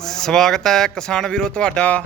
ਸਵਾਗਤ ਹੈ ਕਿਸਾਨ ਵੀਰੋ ਤੁਹਾਡਾ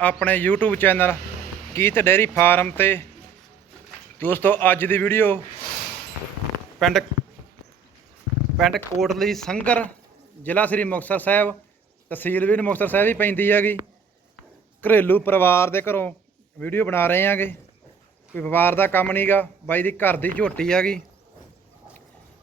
ਆਪਣੇ YouTube ਚੈਨਲ ਕੀਤ ਡੇਅਰੀ ਫਾਰਮ ਤੇ। ਦੋਸਤੋ, ਅੱਜ ਦੀ ਵੀਡੀਓ ਪਿੰਡ ਪਿੰਡ ਕੋਟਲੀ ਸੰਗਰ, ਜ਼ਿਲ੍ਹਾ ਸ੍ਰੀ ਮੁਕਤਸਰ ਸਾਹਿਬ, ਤਹਿਸੀਲ ਵੀ ਮੁਕਤਸਰ ਸਾਹਿਬ ਹੀ ਪੈਂਦੀ ਹੈਗੀ। ਘਰੇਲੂ ਪਰਿਵਾਰ ਦੇ ਘਰੋਂ ਵੀਡੀਓ ਬਣਾ ਰਹੇ ਹਾਂਗੇ। ਕੋਈ ਵਪਾਰ ਦਾ ਕੰਮ ਨਹੀਂਗਾ ਬਾਈ ਦੀ ਘਰ ਦੀ ਝੋਟੀ ਹੈਗੀ।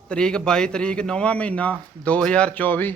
ਤਰੀਕ 22 ਤਰੀਕ 9ਵਾਂ ਮਹੀਨਾ 2024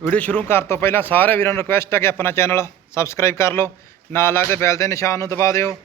ਵੀਡੀਓ ਸ਼ੁਰੂ ਕਰਨ ਤੋਂ ਪਹਿਲਾਂ ਸਾਰੇ ਵੀਰਾਂ ਨੂੰ ਰਿਕੁਐਸਟ ਹੈ ਕਿ ਆਪਣਾ ਚੈਨਲ ਸਬਸਕ੍ਰਾਈਬ ਕਰ ਲਓ, ਨਾਲ ਲੱਗਦੇ ਬੈਲ ਦੇ ਨਿਸ਼ਾਨ ਨੂੰ ਦਬਾ ਦਿਓ,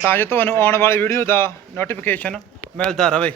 ਤਾਂ ਜੋ ਤੁਹਾਨੂੰ ਆਉਣ ਵਾਲੀ ਵੀਡੀਓ ਦਾ ਨੋਟੀਫਿਕੇਸ਼ਨ ਮਿਲਦਾ ਰਹੇ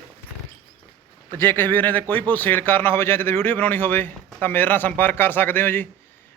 ਤੇ ਜੇ ਕਿਸੇ ਵੀਰ ਨੇ ਤੇ ਕੋਈ ਪੋ ਸੇਲ ਕਰਨਾ ਹੋਵੇ ਜਾਂ ਤੇ ਵੀਡੀਓ ਬਣਾਉਣੀ ਹੋਵੇ, ਤਾਂ ਮੇਰੇ ਨਾਲ ਸੰਪਰਕ ਕਰ ਸਕਦੇ ਹੋ ਜੀ।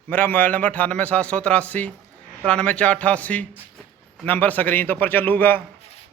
ਮੇਰਾ ਮੋਬਾਈਲ ਨੰਬਰ 98783 93488 ਨੰਬਰ ਸਕਰੀਨ ਤੋਂ ਉੱਪਰ ਚੱਲੂਗਾ।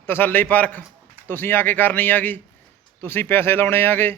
ਤਸੱਲੀ ਪਰਖ, ਤੁਸੀਂ ਆ ਕੇ ਕਰਨੀ ਹੈਗੀ, ਤੁਸੀਂ ਪੈਸੇ ਲਾਉਣੇ ਆਗੇ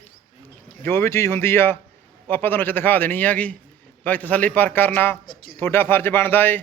ਜੋ ਵੀ ਚੀਜ਼ ਹੁੰਦੀ ਆ ਉਹ ਆਪਾਂ ਤੁਹਾਨੂੰ ਚ ਦਿਖਾ ਦੇਣੀ ਹੈਗੀ। ਬਾਈ ਤਸੱਲੀ ਪਰਖ ਕਰਨਾ ਤੁਹਾਡਾ ਫਰਜ਼ ਬਣਦਾ ਏ।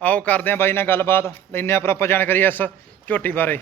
ਆਓ ਕਰਦੇ ਆਂ ਬਾਈ ਨਾਲ ਗੱਲਬਾਤ ਲੈਂਦੇ ਆ ਪ੍ਰੋਪਰ ਜਾਣਕਾਰੀ ਇਸ ਝੋਟੀ ਬਾਰੇ।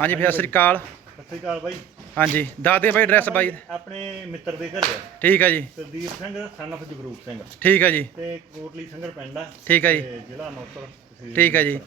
ਹਾਂਜੀ ਫਿਰ ਸ੍ਰੀ ਅਕਾਲ। ਸਤਿ ਸ਼੍ਰੀ ਅਕਾਲ ਬਾਈ। ਹਾਂਜੀ ਦੱਸ ਬਾਈ ਐਡਰੈਸ ਬਾਈ। ਆਪਣੇ ਮਿੱਤਰ ਦੇ ਘਰ ਆ। ਠੀਕ ਹੈ ਜੀ। ਸਰਦੀਪ ਸਿੰਘ ਸਨ of ਜਗਰੂਪ ਸਿੰਘ। ਠੀਕ ਹੈ ਜੀ। ਤੇ ਕੋਟਲੀ ਸੰਗਰ ਪਿੰਡ ਆ। ਠੀਕ ਹੈ ਜੀ। ਜ਼ਿਲ੍ਹਾ ਤਹਿਸੀਲ। ਠੀਕ ਹੈ ਜੀ।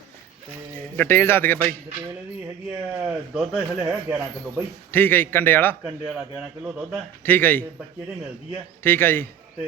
ਤੇ ਡਿਟੇਲ ਦੱਸ ਦਿਓ ਬਾਈ। ਡਿਟੇਲ ਇਹਦੀ ਹੈਗੀ ਆ ਦੁੱਧ ਇਸ ਵੇਲੇ ਹੈਗਾ 11 ਕਿਲੋ ਬਾਈ। ਠੀਕ ਹੈ ਜੀ ਕੰਡੇ ਵਾਲਾ। ਕੰਡੇ ਵਾਲਾ 11 ਕਿਲੋ ਦੁੱਧ ਹੈ। ਠੀਕ ਹੈ ਜੀ। ਤੇ ਬੱਚੇ ਦੇ ਮਿਲਦੀ ਹੈ। ਠੀਕ ਹੈ ਜੀ। ਤੇ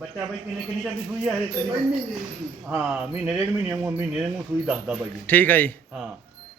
ਬੱਚਾ ਬਾਈ ਕਿੰਨੇ ਕਿੰਨੀ ਚੰਗੀ ਸੂਈ ਹੈ ਇਹ ਹਾਂ। ਮਹੀਨੇ ਡੇਢ ਮਹੀਨੇ ਨੂੰ ਮਹੀਨੇ ਨੂੰ ਸੂਈ ਦੱਸਦਾ ਬਾਈ ਜੀ। ਠੀਕ ਹੈ ਜੀ। ਹਾਂ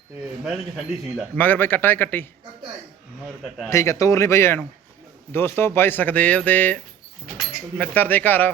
ਤੇ ਮੈਂ ਚ ਠੰਡੀ ਸੀਲ ਆ ਮਗਰ ਬਾਈ ਕੱਟਾ ਹੈ ਕੱਟੀ? ਮਗਰ ਕੱਟਾ ਠੀਕ ਹੈ ਤੋਰ ਲਈ ਬਈ ਇਹਨੂੰ ਦੋਸਤੋ ਬਾਈ ਸੁਖਦੇਵ ਦੇ ਮਿੱਤਰ ਦੇ ਘਰ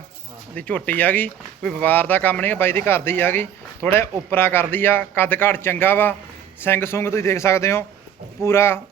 ਦੀ ਝੋਟੀ ਹੈਗੀ ਕੋਈ ਵਪਾਰ ਦਾ ਕੰਮ ਨਹੀਂ ਬਾਈ ਦੀ ਘਰ ਦੀ ਹੈਗੀ ਥੋੜਾ ਉਪਰਾ ਕਰਦੀ ਆ, ਕੱਦ ਘਾਟ ਚੰਗਾ ਵਾ। ਸਿੰਘ ਸੁੰਗ ਤੁਸੀਂ ਦੇਖ ਸਕਦੇ ਹੋ, ਪੂਰਾ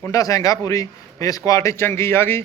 ਕੁੰਡਾ ਸਿੰਘ ਆ ਪੂਰੀ ਫੇਸ ਕੁਆਲਿਟੀ ਚੰਗੀ ਆ ਹੈਗੀ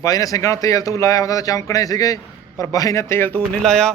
ਬਾਈ ਨੇ ਸਿੰਘਾਂ ਨੂੰ ਤੇਲ ਤੂਲ ਲਾਇਆ ਹੁੰਦਾ ਤਾਂ ਚਮਕਣੇ ਸੀਗੇ, ਪਰ ਬਾਈ ਨੇ ਤੇਲ ਤੂਲ ਨਹੀਂ ਲਾਇਆ।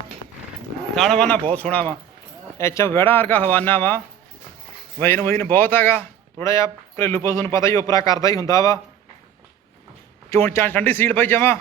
ਥਾਣਵਾਨਾ ਬਹੁਤ ਸੋਹਣਾ ਵਾ। ਐਚ ਵਿਹੜਾ ਵਰਗਾ ਹਵਾਨਾ ਵਾ। ਵਜਨ ਵਜਨ ਬਹੁਤ ਹੈਗਾ। ਥੋੜਾ ਜਿਹਾ ਘਰੇਲੂ ਪਸ਼ੂ ਨੂੰ ਪਤਾ ਹੀ ਉਪਰਾ ਕਰਦਾ ਹੀ ਹੁੰਦਾ ਵਾ। ਚੋਣ ਚਾਣ ਠੰਡੀ ਸੀਲ ਬਾਈ ਜਮਾ?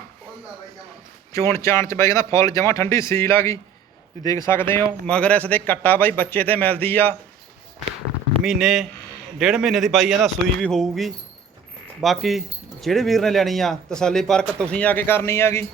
ਚੋਣ ਚਾਣ ਚ ਬਾਈ ਕਹਿੰਦਾ ਫੁੱਲ ਜਮਾ ਠੰਡੀ ਸੀਲ ਆ ਗਈ। ਤੁਸੀਂ ਦੇਖ ਸਕਦੇ ਹੋ, ਮਗਰ ਇਸ ਦੇ ਕੱਟਾ ਬਾਈ ਬੱਚੇ ਤੇ ਮਿਲਦੀ ਆ। ਮਹੀਨੇ, ਡੇਢ ਮਹੀਨੇ ਦੀ ਬਾਈ ਕਹਿੰਦਾ ਸੂਈ ਵੀ ਹੋਊਗੀ। ਬਾਕੀ ਜਿਹੜੇ ਵੀਰ ਨੇ ਲੈਣੀ ਆ, ਤਸੱਲੀ ਪਰਕ ਤੁਸੀਂ ਆ ਕੇ ਕਰਨੀ ਆਗੀ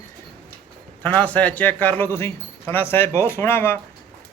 ਥਣਾ ਸਾਈਜ਼ ਚੈੱਕ ਕਰ ਲਓ ਤੁਸੀਂ। ਥਣਾ ਸਾਈਜ਼ ਬਹੁਤ ਸੋਹਣਾ ਵਾ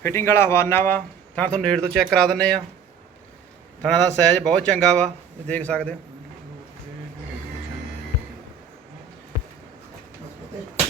ਫਿਟਿੰਗ ਵਾਲਾ ਹਵਾਨਾ ਵਾ। ਥਣਾ ਤੁਹਾਨੂੰ ਨੇੜ ਤੋਂ ਚੈੱਕ ਕਰਾ ਦਿੰਨੇ ਆ। ਥਣਾ ਦਾ ਸਾਈਜ਼ ਬਹੁਤ ਚੰਗਾ ਵਾ ਦੇਖ ਸਕਦੇ ਹੋ।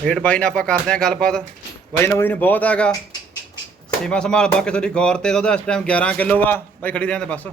ਰੇਟ ਬਾਈ ਨਾਲ ਆਪਾਂ ਕਰਦੇ ਆਂ ਗੱਲਬਾਤ। ਬਾਈ ਨੇ ਬਾਈ ਨੇ ਬਹੁਤ ਹੈਗਾ। ਸੀਮਾ ਸੰਭਾਲ ਬਾਕੀ ਤੁਹਾਡੀ ਗੌਰ ਤੇ ਉਹਦਾ ਇਸ ਟਾਈਮ 11 ਕਿਲੋ ਵਾ ਬਾਈ ਖੜੀ ਰਹਿੰਦੇ ਬਸ।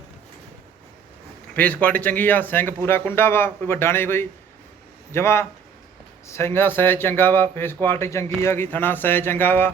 ਫੇਸ ਕੁਆਲਿਟੀ ਚੰਗੀ ਆ ਸਿੰਘ ਪੂਰਾ ਕੁੰਡਾ ਵਾ ਕੋਈ ਵੱਡਾ ਨਹੀਂ ਕੋਈ। ਜਮਾ ਸਿੰਘ ਦਾ ਸਾਈਜ਼ ਚੰਗਾ ਵਾ ਫੇਸ ਕੁਆਲਿਟੀ ਚੰਗੀ ਹੈਗੀ ਥਣਾ ਸਾਈਜ਼ ਚੰਗਾ ਵਾ।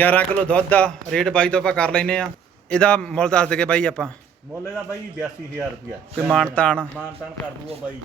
11 ਕਿਲੋ ਦੁੱਧ ਦਾ ਰੇਟ ਬਾਈ ਤੋਂ ਆਪਾਂ ਕਰ ਲੈਨੇ ਆ। ਇਹਦਾ ਮੁੱਲ ਦੱਸ ਦਗੇ ਬਾਈ ਆਪਾਂ। ਮੁੱਲ ਇਹਦਾ ਬਾਈ 82000 ਰੁਪਿਆ ਕੋਈ ਮਾਣ ਤਾਣ? ਮਾਨ ਤਾਣ ਕਰ ਦੂਗਾ ਬਾਈ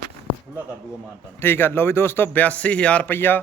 ਖੁੱਲਾ ਕਰ ਦੂਗਾ ਮਾਨ ਤਾਣ ਠੀਕ ਆ ਲਓ ਵੀ ਦੋਸਤੋ 82000 ਰੁਪਈਆ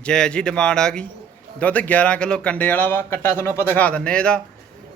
ਜੈ ਜੀ ਡਿਮਾਂਡ ਆ ਗਈ। ਦੁੱਧ 11 ਕਿਲੋ ਕੰਡੇ ਵਾਲਾ ਵਾ, ਕੱਟਾ ਤੁਹਾਨੂੰ ਆਪਾਂ ਦਿਖਾ ਦਿੰਨੇ ਇਹਦਾ।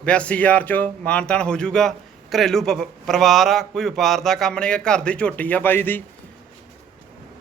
82000 'ਚੋਂ ਮਾਨਤਾਨ ਹੋ ਜਾਊਗਾ। ਘਰੇਲੂ ਪ- ਪਰਿਵਾਰ ਆ, ਕੋਈ ਵਪਾਰ ਦਾ ਕੰਮ ਨਹੀਂ ਹੈ ਘਰ ਦੀ ਝੋਟੀ ਆ ਬਾਈ ਦੀ।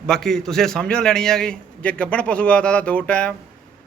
ਬਾਕੀ ਤੁਸੀਂ ਸਮਝ ਲੈਣੀ ਹੈਗੀ, ਜੇ ਗੱਬਣ ਪਸ਼ੂ ਆ ਤਾਂ ਦੋ ਟਾਈਮ,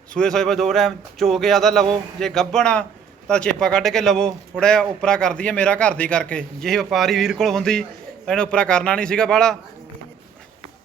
ਸੂਏ ਸੋਏ ਪਾ ਦੋ ਟਾਈਮ ਚੋ ਕੇ ਆਦਾ ਲਵੋ। ਜੇ ਗੱਬਣ ਆ ਤਾਂ ਚੇਪਾ ਕੱਢ ਕੇ ਲਵੋ। ਥੋੜਾ ਜਿਹਾ ਉਪਰਾ ਕਰਦੀ ਹੈ ਮੇਰਾ ਘਰ ਦੀ ਕਰਕੇ। ਜੇ ਵਪਾਰੀ ਵੀਰ ਕੋਲ ਹੁੰਦੀ ਇਹਨੇ ਉਪਰਾ ਕਰਨਾ ਨਹੀਂ ਸੀਗਾ ਬਾਹਲਾ।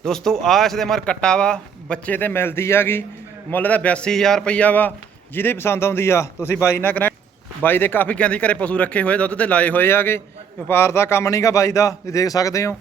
ਦੋਸਤੋ ਆ ਇਸ ਦੇ ਮਰ ਕੱਟਾ ਵਾ, ਬੱਚੇ ਤੇ ਮਿਲਦੀ ਹੈਗੀ। ਮੁੱਲ ਦਾ 82000 ਰੁਪਈਆ ਵਾ, ਜਿਹਦੇ ਪਸੰਦ ਆਉਂਦੀ ਆ। ਤੁਸੀਂ ਬਾਈ ਨਾਲ ਕਨੈਕਟ ਬਾਈ ਦੇ ਕਾਫੀ ਕਹਿੰਦੀ ਘਰੇ ਪਸ਼ੂ ਰੱਖੇ ਹੋਏ, ਦੁੱਧ ਤੇ ਲਾਏ ਹੋਏ ਆਗੇ। ਵਪਾਰ ਦਾ ਕੰਮ ਨਹੀਂਗਾ ਬਾਈ ਦਾ, ਤੁਸੀਂ ਦੇਖ ਸਕਦੇ ਹੋ।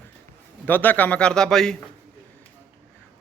ਦੁੱਧ ਦਾ ਕੰਮ ਕਰਦਾ ਬਾਈ।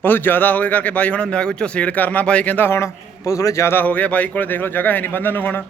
ਪਸ਼ੂ ਜ਼ਿਆਦਾ ਹੋ ਗਏ ਕਰਕੇ ਬਾਈ ਹੁਣ ਨਗ ਵਿੱਚੋਂ ਸੇਲ ਕਰਨਾ ਬਾਈ ਕਹਿੰਦਾ ਹੁਣ। ਪਸ਼ੂ ਥੋੜੇ ਜ਼ਿਆਦਾ ਹੋ ਗਏ ਬਾਈ ਕੋਲੇ ਦੇਖ ਲਓ, ਜਗ੍ਹਾ ਹੈ ਨਹੀਂ ਬੰਨਣ ਨੂੰ ਹੁਣ।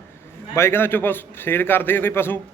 ਬਾਈ ਕਹਿੰਦਾ ਚੁੱਪ ਸੇਲ ਕਰਦੇ ਕੋਈ ਪਸ਼ੂ।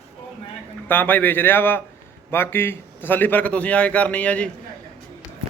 ਤਾਂ ਬਾਈ ਵੇਚ ਰਿਹਾ ਵਾ। ਬਾਕੀ ਤਸੱਲੀ ਪਰਖ ਤੁਸੀਂ ਆ ਕੇ ਕਰਨੀ ਆ ਜੀ।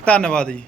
ਧੰਨਵਾਦ ਜੀ।